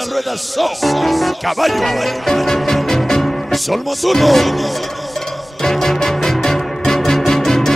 las ruedas son caballo. Sol montuno.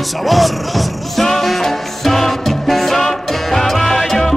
Sabor. Caballo.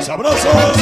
Sabrosos.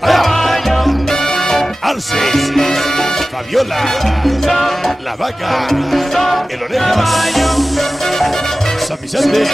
Caballo. Arce. Fabiola. La vaca. El orejas. San Vicente.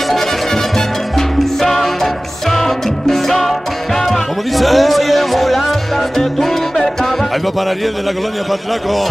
¿Cómo dice? Oye, mulata, te tumbe caballo. Ahí va para Ariel de la colonia Patlaco.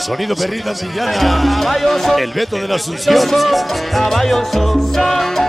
Sonido perrita son, El Beto de la Asunción.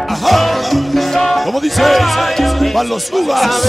Ajá. ¿Cómo dice? Van los uvas.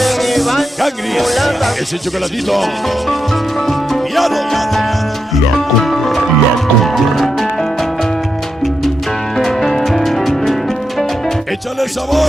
Cangris. Ese chocolatito. Piano. Échale sabor.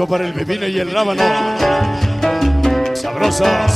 Va para el pepino y el rábano. Sabrosa.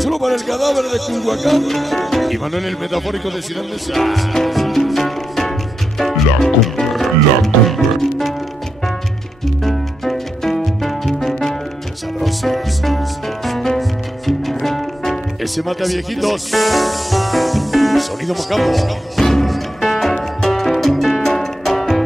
Solo para el cadáver de Cunhuacán y Manuel el metafórico de Ciudad. La cumbre, la. Ese mata viejitos. Sonido mocambo.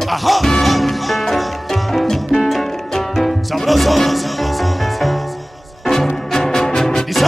Ajá. Sabroso. Dice.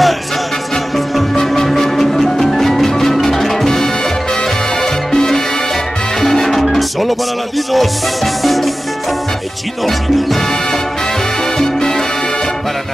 Solo para latinos. El chino.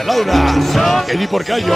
Laura. Eddie Porcayo.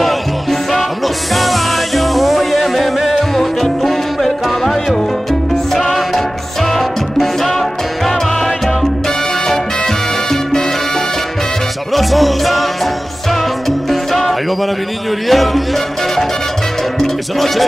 Vámonos. Caballo, oye, me memo, te tumbe el caballo. Sabrosos. Ahí va para mi niño Uriel. Esa noche.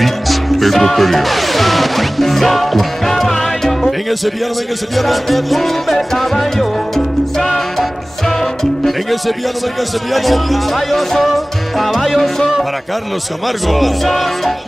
Mix Pedro caballo. Venga ese piano, venga ese piano. Venga ese piano, venga ese piano. caballo son, caballo son. Para Carlos Camargo.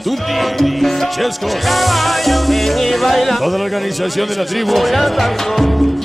Tundi. Chescos. Toda la organización de la tribu. La canción.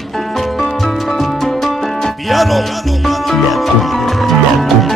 Piano. La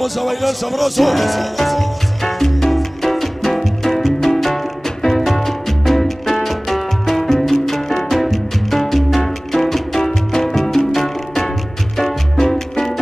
Vamos a bailar sabroso.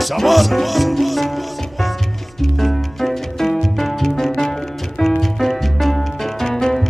Sabor.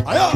Allá.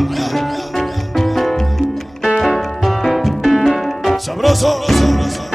Sabroso.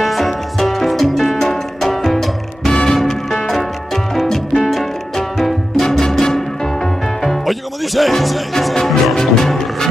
Oye, ¿cómo dice? La cumbre,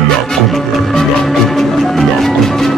la cumbre, la cumbre, la cumbre.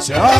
Se va.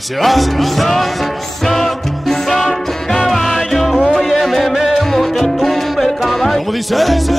Se va. Son, son, son caballo. Oye, me memo, te tumbe el caballo. ¿Cómo dice? Son, son,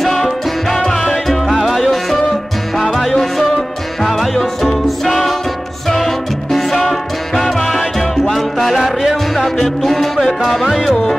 son caballo. Caballo son, caballo son, caballo. Son, rienda, te tumbe caballo.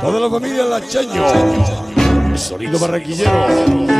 Toda la familia Lacheño. Sonido barranquillero.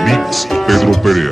Mix Pedro Perea.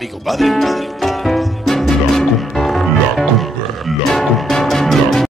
Mi compadre.